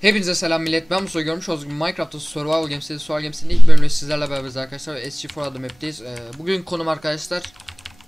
Hepinize selam millet. Ben Musa görmüş olduğunuz gibi Minecraft'ta Survival Games'te Survival Games'in ilk bölümünde sizlerle beraberiz arkadaşlar. ve SG4 adım map'teyiz. Ee, bugün konum arkadaşlar.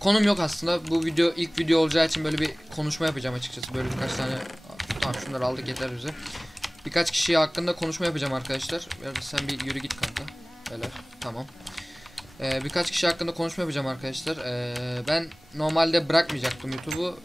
Konum yok aslında. Bu video ilk video olacağı için böyle bir konuşma yapacağım açıkçası. Böyle birkaç tane tamam şunları aldık yeter bize. Birkaç kişi hakkında konuşma yapacağım arkadaşlar. Sen bir yürü git kanka. Beyler tamam. Ee, birkaç kişi hakkında konuşma yapacağım arkadaşlar. Ee, ben normalde bırakmayacaktım YouTube'u.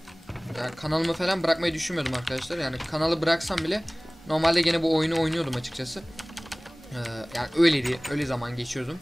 Yani kanalımı falan bırakmayı düşünmüyordum arkadaşlar. Yani kanalı bıraksam bile Normalde gene bu oyunu oynuyordum açıkçası. Ee, yani öyleydi, öyle zaman geçiyordum.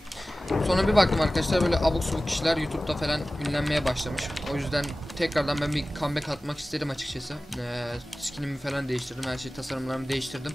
Sonra bir baktım arkadaşlar böyle abuk subuk kişiler YouTube'da falan ünlenmeye başlamış. O yüzden tekrardan ben bir comeback atmak istedim açıkçası. Ee, skinimi falan değiştirdim, her şey tasarımlarımı değiştirdim.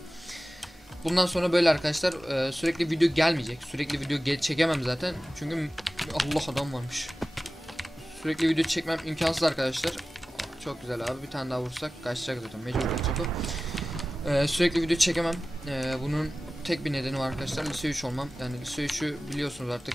Bundan sonra böyle arkadaşlar e, sürekli video gelmeyecek. Sürekli video çekemem zaten. Çünkü Allah adam varmış. Sürekli video çekmem imkansız arkadaşlar. Çok güzel abi. Bir tane daha vursak kaçacak zaten. Mecbur kaçacak o. Ee, sürekli video çekemem. Ee, bunun tek bir nedeni var arkadaşlar. Lise 3 olmam. Yani lise 3'ü biliyorsunuz artık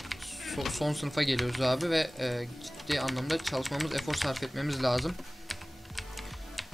so- son sınıfa geliyoruz abi ve e, ciddi anlamda çalışmamız, efor sarf etmemiz lazım.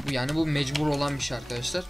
Bu yani bu mecbur olan bir şey arkadaşlar.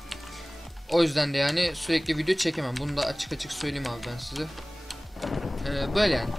O yüzden de yani sürekli video çekemem. Bunu da açık açık söyleyeyim abi ben size. Ee, böyle yani.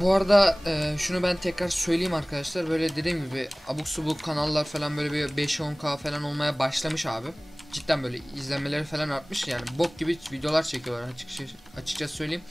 Bu arada e, şunu ben tekrar söyleyeyim arkadaşlar. Böyle dediğim gibi abuk subuk kanallar falan böyle bir 5-10k falan olmaya başlamış abi. Cidden böyle izlenmeleri falan artmış. Yani bok gibi videolar çekiyorlar açıkça, açıkça söyleyeyim.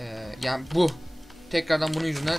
E, yani bu. Tekrardan bunun yüzünden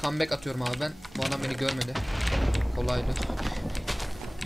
comeback atıyorum abi ben. Bu adam beni görmedi. Kolaydı.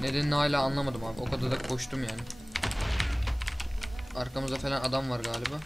Nedenini hala anlamadım abi. O kadar da koştum yani. Arkamızda falan adam var galiba.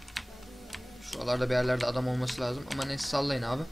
Şuralarda bir yerlerde adam olması lazım ama neyse sallayın abi.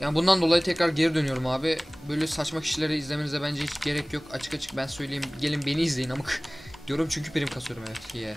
Yani bundan dolayı tekrar geri dönüyorum abi. Böyle saçma kişileri izlemenize bence hiç gerek yok. Açık açık ben söyleyeyim. Gelin beni izleyin amık. diyorum çünkü benim kasıyorum evet. Yeah.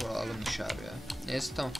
Bura alınmış abi ya. Neyse tamam.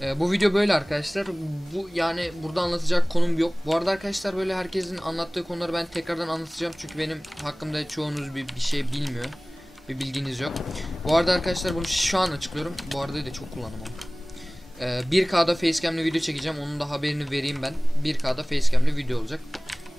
Ee, bu video böyle arkadaşlar. Bu yani burada anlatacak konum yok. Bu arada arkadaşlar böyle herkesin anlattığı konuları ben tekrardan anlatacağım. Çünkü benim hakkımda çoğunuz bir, bir şey bilmiyor bir bilginiz yok. Bu arada arkadaşlar bunu şu an açıklıyorum. Bu arada da çok kullanamam. Ee, 1K'da facecam'li video çekeceğim. Onun da haberini vereyim ben. 1K'da facecam'li video olacak.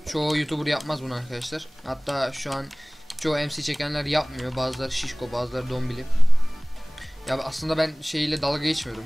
Çoğu YouTuber yapmaz bunu arkadaşlar. Hatta şu an çoğu MC çekenler yapmıyor. Bazıları şişko, bazıları dombili. Ya aslında ben şeyle dalga geçmiyorum.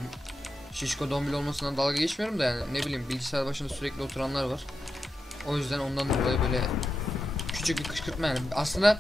Şişko dombili olmasından dalga geçmiyorum da yani ne bileyim bilgisayar başında sürekli oturanlar var. O yüzden ondan dolayı böyle küçük bir kışkırtma yani. Aslında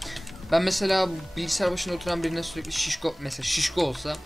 ben mesela bilgisayar başında oturan birine sürekli şişko mesela şişko olsa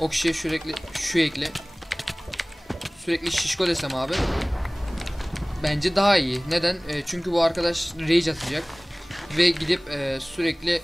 o kişiye sürekli ekle sürekli şişko desem abi bence daha iyi. Neden? E, çünkü bu arkadaş rage atacak ve gidip e, sürekli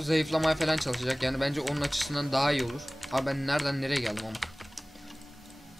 zayıflamaya falan çalışacak. Yani bence onun açısından daha iyi olur. Abi ben nereden nereye geldim ama.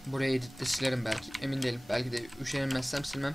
Buraya editte silerim belki. Emin değilim. Belki de üşenilmezsem silmem.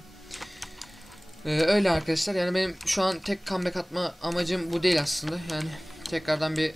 Ee, öyle arkadaşlar yani benim şu an tek comeback atma amacım bu değil aslında yani tekrardan bir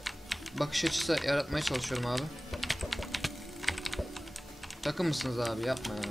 bakış açısı yaratmaya çalışıyorum abi. Takım mısınız abi yapma ya.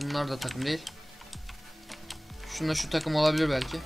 Bunlar da takım değil. Şunla şu takım olabilir belki.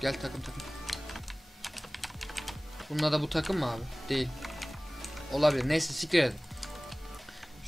Gel takım takım. Bunlar da bu takım mı abi? Değil. Olabilir. Neyse siktir edin.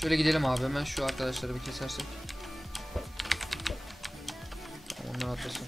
Şöyle gidelim abi hemen şu arkadaşları bir kesersek. Onlar atlasın.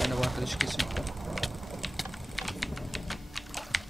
Ben de bu arkadaşı keseyim.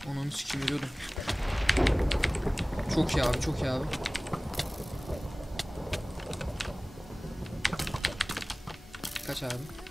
Onun sikim veriyordum. Çok iyi abi çok iyi abi. Kaç abi?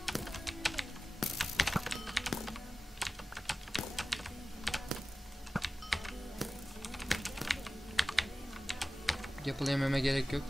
Yapılayamama gerek yok.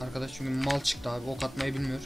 Arkadaş çünkü mal çıktı abi. Ok atmayı bilmiyor.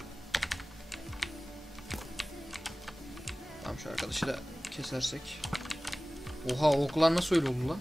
Tamam şu arkadaşı da kesersek. Oha oklar nasıl öyle oldu lan?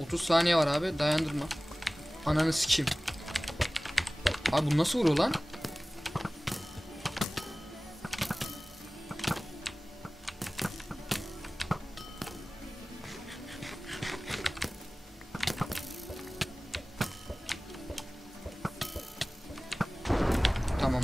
30 saniye var abi. Dayandırma. Ananı sikeyim. Abi bu nasıl vuruyor lan?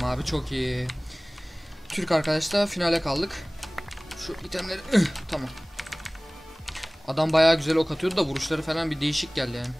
Abi çok iyi. Türk arkadaşlar finale kaldık. Şu itemleri tamam. Adam bayağı güzel ok atıyordu da vuruşları falan bir değişik geldi yani.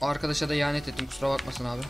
Arkadaşa da ihanet ettim kusura bakmasın abi.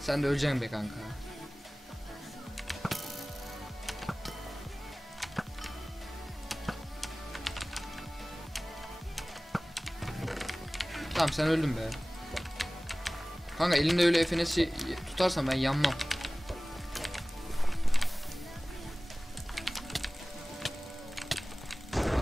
Sen de öleceksin be kanka. Tamam sen öldün be. Kanka elinde öyle FNS'i tutarsan ben yanmam.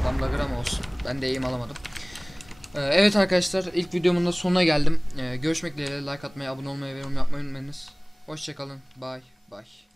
Adamda gram olsun. Ben de eğim alamadım. Ee, evet arkadaşlar ilk videomun da sonuna geldim. Ee, görüşmek dileğiyle like atmayı, abone olmayı ve yorum yapmayı unutmayınız. Hoşçakalın. Bye. Bye.